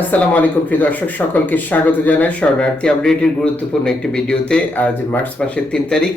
আসসালামু আলাইকুম, প্রিয় দর্শক, সকলকে স্বাগত জানাই। শরণার্থী আপডেটের গুরুত্বপূর্ণ একটি ভিডিওতে আজ মার্চ মাসের তিন তারিখ।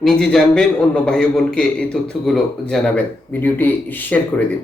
নিজে জানবেন, অন্য ভাই বোনকে এই তথ্যগুলো জানাবেন। ভিডিওটি শেয়ার করে দিন।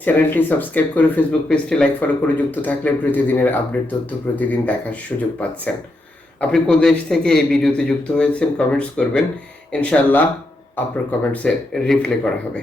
চ্যানেলটি সাবস্ক্রাইব করে ফেসবুক পেজটি লাইক, ফলো করে যুক্ত থাকলে প্রতিদিনের আপডেট তথ্য প্রতিদিন দেখার সুযোগ পাচ্ছেন। আপনি কোন দেশ থেকে এই ভিডিওতে যুক্ত হয়েছেন কমেন্টস করবেন। ইনশাআল্লাহ আপনার কমেন্টসে রিপ্লাই করা হবে।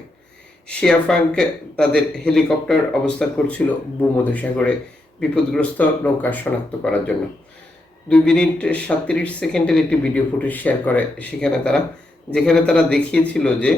শিয়া ফ্রাঙ্ক তাদের হেলিকপ্টার অবস্থান করছিল ভূমধ্যসাগরে। বিপদগ্রস্ত নৌকা শনাক্ত করার জন্য। দুই মিনিট সাতত্রিশ সেকেন্ডের একটি ভিডিও ফুটেজ শেয়ার করে সেখানে তারা, যেখানে তারা দেখিয়েছিল যে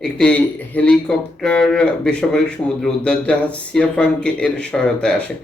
একটি হেলিকপ্টার বেসামরিক সমুদ্র উদ্ধার জাহাজ সিয়াফাংকে এর সহায়তায় আসে।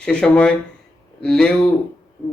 সে সময় লেউ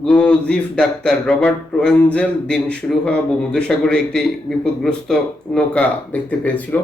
গোজিফ ডাক্তার রবার্ট ওয়েঞ্জেল দিন শুরু হওয়া ভূমধ্যসাগরে একটি বিপদগ্রস্ত নৌকা দেখতে পেয়েছিল,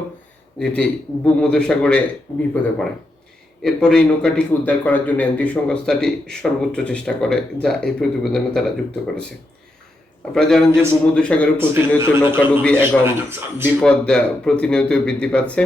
যেটি ভূমধ্যসাগরে বিপদে পড়ে। এরপরে এই নৌকাটিকে উদ্ধার করার জন্য এনটি সংস্থাটি সর্বোচ্চ চেষ্টা করে, যা এই প্রতিবেদনে তারা যুক্ত করেছে। আপনারা জানেন যে ভূমধ্যসাগরে প্রতিনিয়ত নৌকাডুবি এবং বিপদ প্রতিনিয়ত বৃদ্ধি পাচ্ছে।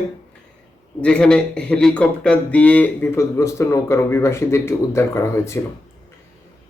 যেখানে হেলিকপ্টার দিয়ে বিপদগ্রস্ত নৌকার অভিবাসীদেরকে উদ্ধার করা হয়েছিল।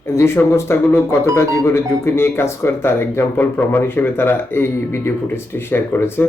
যে সংস্থাগুলো কতটা জীবনের ঝুঁকি নিয়ে কাজ করে তার এক্সাম্পল প্রমাণ হিসেবে তারা এই ভিডিও ফুটেজটি শেয়ার করেছে।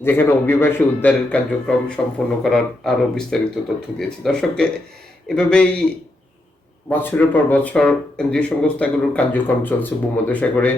যেখানে অভিবাসী উদ্ধারের কার্যক্রম সম্পন্ন করার আরও বিস্তারিত তথ্য দিয়েছে। দর্শককে, এভাবেই বছরের পর বছর এনজিও সংস্থাগুলোর কার্যক্রম চলছে ভূমধ্যসাগরে,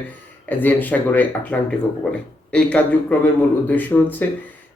এজিয়ান সাগরে, আটলান্টিক উপকূলে। এই কার্যক্রমের মূল উদ্দেশ্য হচ্ছে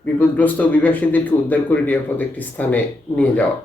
বিপদগ্রস্ত অভিবাসীদেরকে উদ্ধার করে নিরাপদ একটি স্থানে নিয়ে যাওয়া।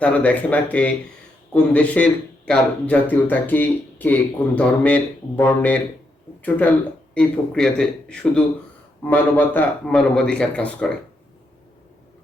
তারা দেখে না কে কোন দেশের কার জাতীয়তা, কি, কে কোন ধর্মের, বর্ণের, টোটাল এই প্রক্রিয়াতে শুধু মানবতা মানবাধিকার কাজ করে,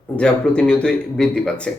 যা প্রতিনিয়তই বৃদ্ধি পাচ্ছে।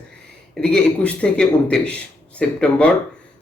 এদিকে একুশ থেকে উনত্রিশ সেপ্টেম্বর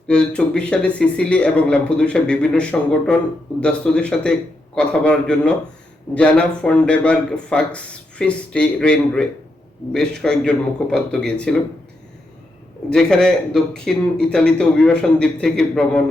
দু সালে সিসিলি এবং ল্যাম্পুদুসা বিভিন্ন সংগঠন উদ্বাস্তুদের সাথে কথা বলার জন্য জানা ফন্ডেবার্গ ফাক্স ফ্রিস্টি রেনরে বেশ কয়েকজন মুখপাত্র গিয়েছিল, যেখানে দক্ষিণ ইতালিতে অভিবাসন দ্বীপ থেকে ভ্রমণ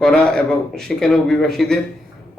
করা এবং সেখানে অভিবাসীদের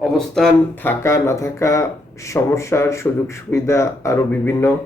অবস্থান থাকা, না থাকা সমস্যার সুযোগ সুবিধা আরও বিভিন্ন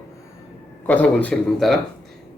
কথা বলছিলেন তারা।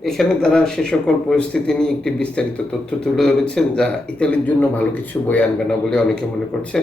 এখানে তারা সে সকল পরিস্থিতি নিয়ে একটি বিস্তারিত তথ্য তুলে ধরেছেন, যা ইতালির জন্য ভালো কিছু বই আনবে না বলে অনেকে মনে করছে।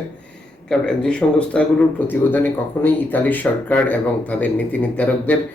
কারণ যে সংস্থাগুলোর প্রতিবেদনে কখনোই ইতালির সরকার এবং তাদের নীতি নির্ধারকদের,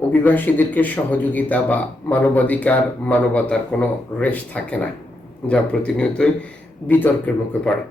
অভিবাসীদেরকে সহযোগিতা বা মানবাধিকার, মানবতার কোনো রেশ থাকে না, যা প্রতিনিয়তই বিতর্কের মুখে পড়ে।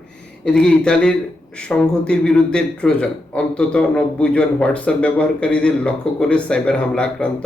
এদিকে ইতালির সংহতির বিরুদ্ধে ট্রোজান। অন্তত নব্বই জন হোয়াটসঅ্যাপ ব্যবহারকারীদের লক্ষ্য করে সাইবার হামলা আক্রান্ত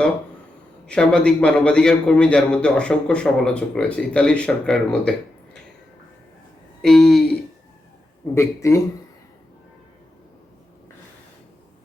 সাংবাদিক, মানবাধিকার কর্মী, যার মধ্যে অসংখ্য সমালোচক রয়েছে ইতালির সরকারের মধ্যে। এই ব্যক্তি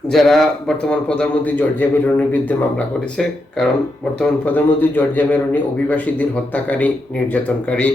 যারা বর্তমান প্রধানমন্ত্রী জর্জিয়া মেলোনির বিরুদ্ধে মামলা করেছে, কারণ বর্তমান প্রধানমন্ত্রী জর্জিয়া মেলোনি অভিবাসীদের হত্যাকারী, নির্যাতনকারী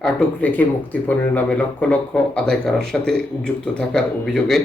আটক রেখে মুক্তিপণের নামে লক্ষ লক্ষ আদায় করার সাথে যুক্ত থাকার অভিযোগে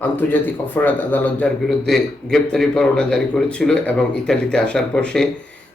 আন্তর্জাতিক অপরাধ আদালত যার বিরুদ্ধে গ্রেপ্তারি পরোয়ানা জারি করেছিল এবং ইতালিতে আসার পর সে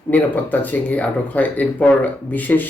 নিরাপত্তা চেঙ্গে আটক হয়, এরপর বিশেষ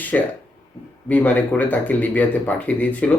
বিমানে করে তাকে লিবিয়াতে পাঠিয়ে দিয়েছিল।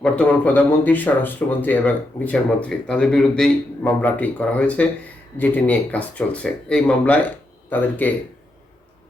বর্তমান প্রধানমন্ত্রী, স্বরাষ্ট্রমন্ত্রী এবং বিচারমন্ত্রী, তাদের বিরুদ্ধেই মামলাটি করা হয়েছে, যেটি নিয়ে কাজ চলছে। এই মামলায় তাদেরকে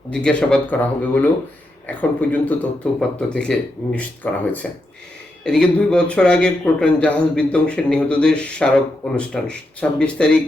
জিজ্ঞাসাবাদ করা হবে বলেও এখন পর্যন্ত তথ্য উপাত্ত থেকে নিশ্চিত করা হয়েছে। এদিকে দুই বছর আগে ক্রোটন জাহাজ বিধ্বংসের নিহতদের স্মারক অনুষ্ঠান। ছাব্বিশ তারিখ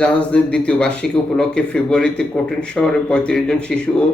জাহাজদের দ্বিতীয় বার্ষিকী উপলক্ষে ফেব্রুয়ারিতে কোটেন শহরে পঁয়ত্রিশ জন শিশু ও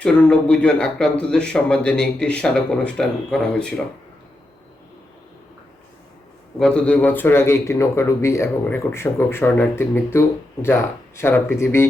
চুরানব্বই জন আক্রান্তদের সম্মান জানিয়ে একটি স্মারক অনুষ্ঠান করা হয়েছিল। গত দুই বছর আগে একটি নৌকাডুবি এবং রেকর্ড সংখ্যক শরণার্থীর মৃত্যু, যা সারা পৃথিবী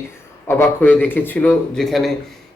অবাক হয়ে দেখেছিল, যেখানে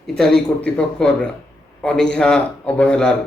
ইতালি কর্তৃপক্ষর অনীহা অবহেলার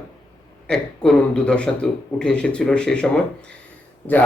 এক করুণ দুর্দশা উঠে এসেছিল সে সময়, যা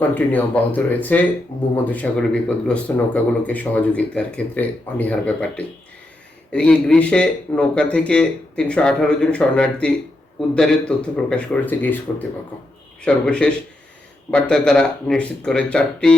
কন্টিনিউ অব্যাহত রয়েছে। ভূমধ্যসাগরে বিপদগ্রস্ত নৌকাগুলোকে সহযোগিতার ক্ষেত্রে অনীহার ব্যাপারটি। এদিকে গ্রিসে নৌকা থেকে তিনশো আঠারো জন শরণার্থী উদ্ধারের তথ্য প্রকাশ করেছে গ্রিস কর্তৃপক্ষ। সর্বশেষ বার্তায় তারা নিশ্চিত করে, চারটি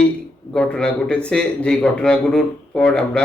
ঘটনা ঘটেছে। যেই ঘটনাগুলোর পর আমরা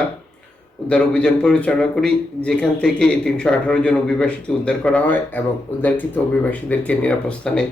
উদ্ধার অভিযান পরিচালনা করি। যেখান থেকে তিনশো আঠারো জন অভিবাসীকে উদ্ধার করা হয় এবং উদ্ধারকৃত অভিবাসীদেরকে নিরাপদ স্থানে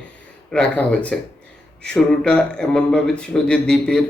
রাখা হয়েছে। শুরুটা এমনভাবে ছিল যে দ্বীপের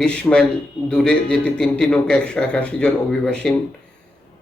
বিশ মাইল দূরে যেটি তিনটি নৌকা একশো একাশি জন অভিবাসী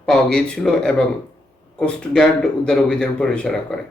পাওয়া গিয়েছিল এবং কোস্টগার্ড উদ্ধার অভিযান পরিচালনা করে।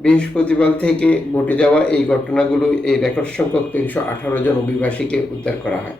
বৃহস্পতিবার থেকে ঘটে যাওয়া এই ঘটনাগুলো এই রেকর্ড সংখ্যক তিনশো আঠারো জন অভিবাসীকে উদ্ধার করা হয়।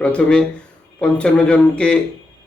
প্রথমে পঞ্চান্ন জনকে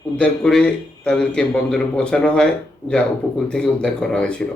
উদ্ধার করে তাদেরকে বন্দরে পৌঁছানো হয়, যা উপকূল থেকে উদ্ধার করা হয়েছিল।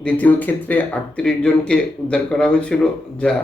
দ্বিতীয় ক্ষেত্রে আটত্রিশ জনকে উদ্ধার করা হয়েছিল, যা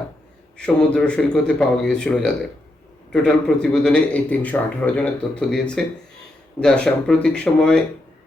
সমুদ্র সৈকতে পাওয়া গিয়েছিল যাদের। টোটাল প্রতিবেদনে এই তিনশো আঠারো জনের তথ্য দিয়েছে, যা সাম্প্রতিক সময়ে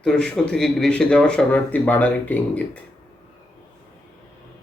তুরস্ক থেকে গ্রীসে যাওয়া শরণার্থী বাড়ার একটি ইঙ্গিত।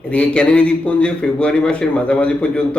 এদিকে ক্যানেরি দ্বীপপুঞ্জে ফেব্রুয়ারি মাসের মাঝামাঝি পর্যন্ত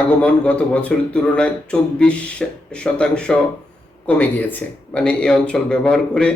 আগমন গত বছরের তুলনায় চব্বিশ শতাংশ কমে গিয়েছে। মানে এই অঞ্চল ব্যবহার করে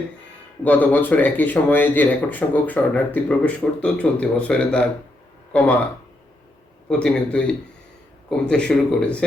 গত বছর একই সময়ে যে রেকর্ড সংখ্যক শরণার্থী প্রবেশ করত, চলতি বছরে তা কমা প্রতিনিয়তই কমতে শুরু করেছে।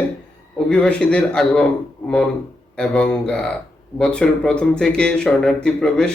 অভিবাসীদের আগমন এবং বছরের প্রথম থেকে শরণার্থী প্রবেশ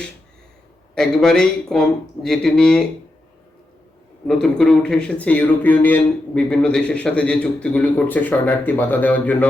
একবারেই কম, যেটি নিয়ে নতুন করে উঠে এসেছে। ইউরোপীয় ইউনিয়ন বিভিন্ন দেশের সাথে যে চুক্তিগুলি করছে শরণার্থী বাধা দেওয়ার জন্য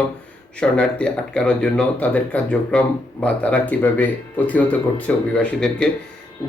শরণার্থী আটকানোর জন্য তাদের কার্যক্রম বা তারা কীভাবে প্রতিহত করছে অভিবাসীদেরকে,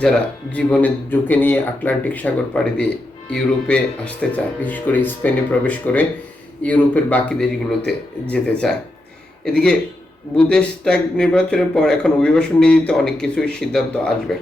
যারা জীবনের ঝুঁকি নিয়ে আটলান্টিক সাগর পাড়ি দিয়ে ইউরোপে আসতে চায়, বিশেষ করে স্পেনে প্রবেশ করে ইউরোপের বাকি দেশগুলোতে যেতে চায়। এদিকে বুদেশটাগ নির্বাচনের পর এখন অভিবাসন নীতিতে অনেক কিছুই সিদ্ধান্ত আসবে।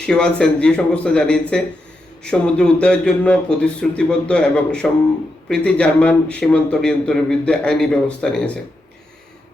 শিওয়াল এনজিও সংস্থা জানিয়েছে, সমুদ্র উদ্ধারের জন্য প্রতিশ্রুতিবদ্ধ এবং সম্প্রীতি জার্মান সীমান্ত নিয়ন্ত্রণের বিরুদ্ধে আইনি ব্যবস্থা নিয়েছে।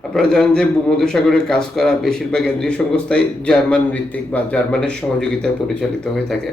আপনারা জানেন যে ভূমধ্যসাগরে কাজ করা বেশিরভাগ এনজিও সংস্থাই জার্মান ভিত্তিক বা জার্মানের সহযোগিতায় পরিচালিত হয়ে থাকে।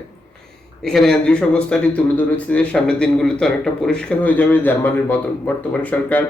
এখানে এনজিও সংস্থাটি তুলে ধরেছে যে সামনের দিনগুলিতে অনেকটা পরিষ্কার হয়ে যাবে জার্মানির বর্তমান সরকার।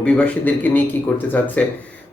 অভিবাসীদেরকে নিয়ে কি করতে চাচ্ছে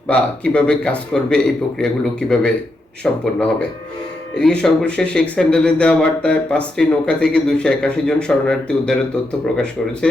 বা কীভাবে কাজ করবে, এই প্রক্রিয়াগুলো কীভাবে সম্পন্ন হবে? এদিকে সর্বশেষ এক স্যান্ডেলে দেওয়া বার্তায় পাঁচটি নৌকা থেকে দুইশো একাশি জন শরণার্থী উদ্ধারের তথ্য প্রকাশ করেছে।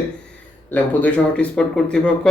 ল্যাম্পোদোসা স্পট কর্তৃপক্ষ,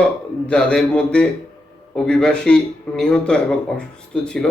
যাদের মধ্যে অভিবাসী নিহত এবং অসুস্থ ছিল,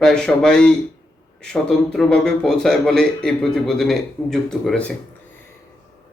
প্রায় সবাই স্বতন্ত্রভাবে পৌঁছায় বলে এই প্রতিবেদনে যুক্ত করেছে।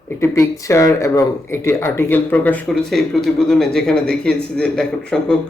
একটি পিকচার এবং একটি আর্টিকেল প্রকাশ করেছে এই প্রতিবেদনে, যেখানে দেখিয়েছে যে রেকর্ড সংখ্যক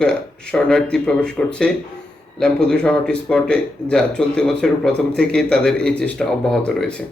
শরণার্থী প্রবেশ করছে ল্যাম্পোদুসা হটস্পটে, যা চলতি বছরের প্রথম থেকেই তাদের এই চেষ্টা অব্যাহত রয়েছে।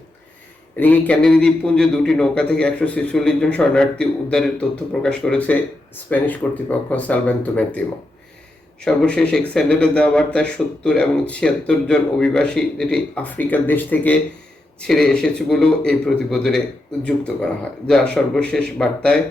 এদিকে ক্যানেরি দ্বীপপুঞ্জে দুটি নৌকা থেকে একশো ছেচল্লিশ জন শরণার্থী উদ্ধারের তথ্য প্রকাশ করেছে স্প্যানিশ কর্তৃপক্ষ সালভেন্তো ম্যাতিমো সর্বশেষ এক স্যান্ডেলে দেওয়া বার্তায় সত্তর এবং ছিয়াত্তর জন অভিবাসী যেটি আফ্রিকার দেশ থেকে ছেড়ে এসেছে বলেও এই প্রতিবেদনে যুক্ত করা হয়, যা সর্বশেষ বার্তায়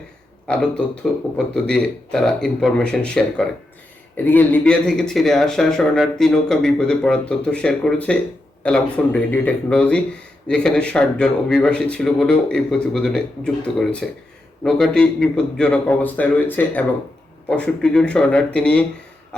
আরও তথ্য উপত্য দিয়ে তারা ইনফরমেশন শেয়ার করে। এদিকে লিবিয়া থেকে ছেড়ে আসা শরণার্থী নৌকা বিপদে পড়ার তথ্য শেয়ার করেছে অ্যালামফোন রেডিও টেকনোলজি। যেখানে ষাট জন অভিবাসী ছিল বলেও এই প্রতিবেদনে যুক্ত করেছে। নৌকাটি বিপজ্জনক অবস্থায় রয়েছে এবং পঁয়ষট্টি জন শরণার্থী নিয়ে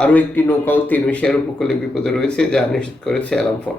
আরও একটি নৌকাও তিনুশিয়ার উপকূলে বিপদে রয়েছে, যা নিশ্চিত করেছে অ্যালামফোন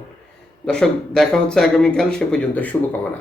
দর্শক, দেখা হচ্ছে আগামীকাল, সে পর্যন্ত শুভকামনা।